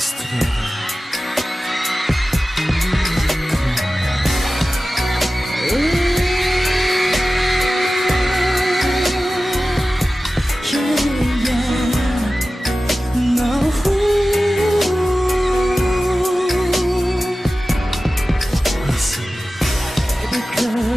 us together.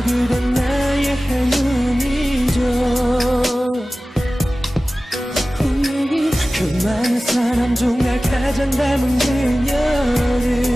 Listen, 그 많은 사람 중 날 가장 닮은 그녀를.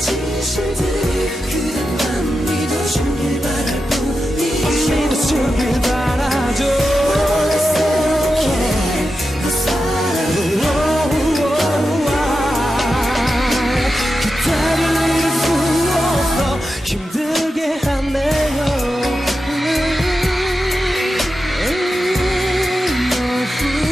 其实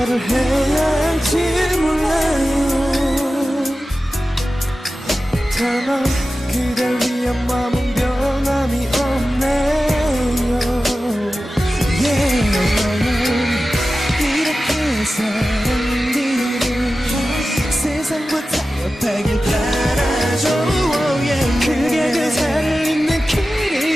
뭐를 해야 할지 몰라요. 다만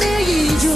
내 이유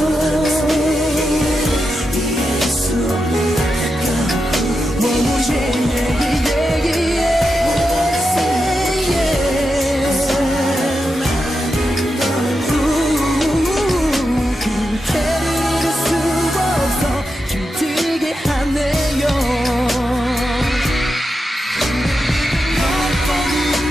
뭐 문제냐고